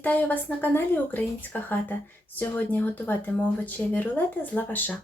Вітаю вас на каналі Українська хата. Сьогодні готуватиму овочеві рулети з лаваша.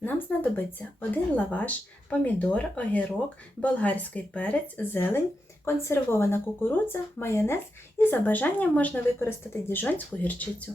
Нам знадобиться один лаваш, помідор, огірок, болгарський перець, зелень, консервована кукурудза, майонез і за бажанням можна використати діжонську гірчицю.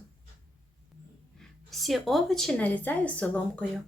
Всі овочі нарізаю соломкою.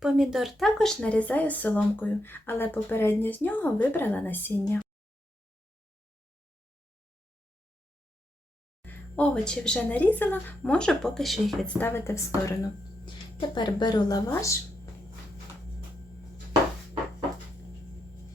Помідор також нарізаю соломкою, але попередньо з нього вибрала насіння. Овочі вже нарізала, можу поки що їх відставити в сторону. Тепер беру лаваш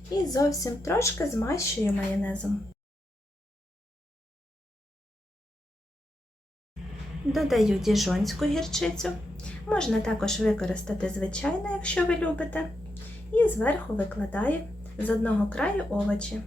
і зовсім трошки змащую майонезом. Додаю діжонську гірчицю. Можна також використати звичайно, якщо ви любите. І зверху викладаю з одного краю овочі.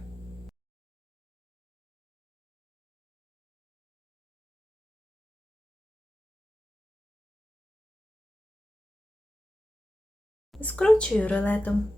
Скручую рулетом.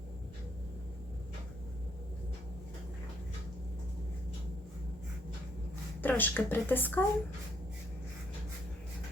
Трошки притискаю.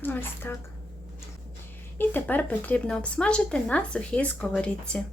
Ось так. І тепер потрібно обсмажити на сухій сковорідці.